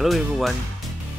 Hello everyone.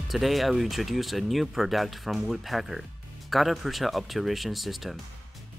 Today I will introduce a new product from Woodpecker, Gutta Percha Obturation System.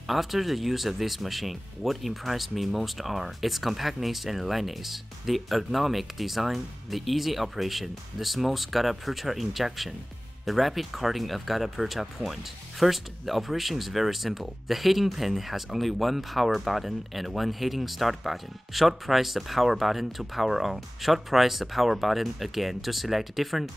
After the use of this machine, what impressed me most are its compactness and lightness, the ergonomic design, the easy operation, the smooth gutta percha injection, the rapid cutting of gutta percha point. First, the operation is very simple. The heating pin has only one power button and one heating start button. Short press the power button to power on. Short press the power button again to select different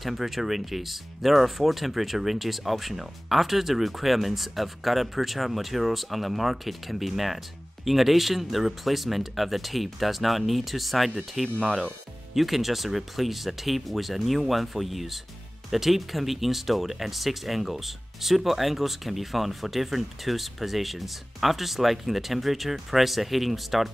temperature ranges. There are four temperature ranges optional. After the requirements of gutta percha materials on the market can be met. In addition, the replacement of the tape does not need to cite the tape model. You can just replace the tape with a new one for use. The tape can be installed at 6 angles. Suitable angles can be found for different tooth positions. After selecting the temperature, press the heating start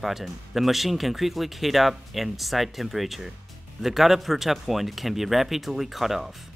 button. The machine can quickly heat up and set temperature. The gutta percha point can be rapidly cut off.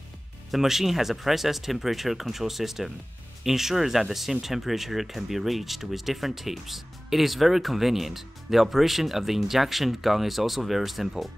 The machine has a precise temperature control system. Ensure that the same temperature can be reached with different tapes. It is very convenient. The operation of the injection gun is also very simple.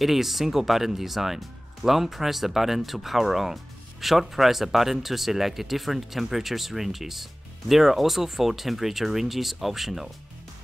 It is single button design. Long press the button to power on. Short press the button to select different temperature ranges. There are also four temperature ranges optional.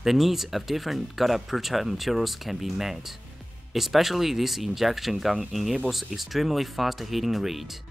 The needs of different gutta percha materials can be met. Especially this injection gun enables extremely fast heating rate.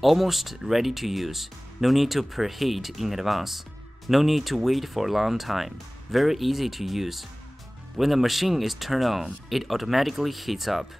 Almost ready to use. No need to preheat in advance. No need to wait for a long time. Very easy to use. When the machine is turned on, it automatically heats up.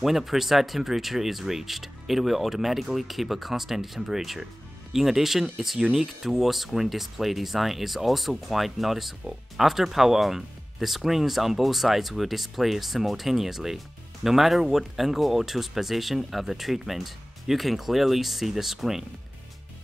When the precise temperature is reached, it will automatically keep a constant temperature. In addition, its unique dual screen display design is also quite noticeable. After power on, the screens on both sides will display simultaneously. No matter what angle or tooth position of the treatment, you can clearly see the screen.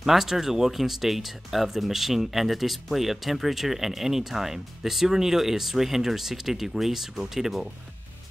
Master the working state of the machine and the display of temperature at any time. The silver needle is 360 degrees rotatable,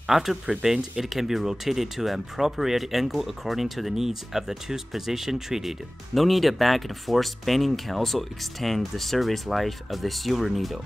after pre-bent, it can be rotated to an appropriate angle according to the needs of the tooth position treated. No need a back and forth bending can also extend the service life of the silver needle.